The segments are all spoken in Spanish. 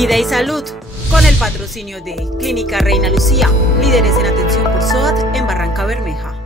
Vida y salud, con el patrocinio de Clínica Reina Lucía, líderes en atención por SOAT en Barranca Bermeja.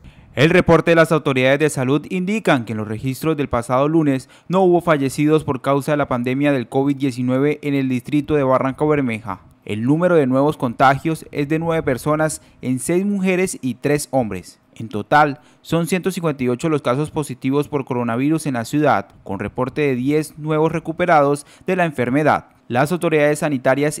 El reporte de las autoridades de salud indican que en los registros del pasado lunes no hubo fallecidos por causa de la pandemia del COVID-19 en el distrito de Barranca Bermeja. El número de nuevos contagios es de 9 personas en 6 mujeres y 3 hombres. En total, son 158 los casos positivos por coronavirus en la ciudad, con reporte de 10 nuevos recuperados de la enfermedad. Las autoridades sanitarias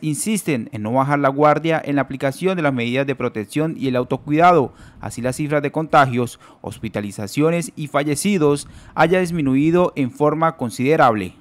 insisten en no bajar la guardia en la aplicación de las medidas de protección y el autocuidado, así las cifras de contagios, hospitalizaciones y fallecidos haya disminuido en forma considerable.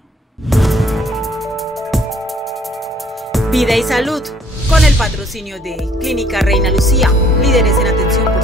Vida y salud, con el patrocinio de Clínica Reina Lucía, líderes en atención por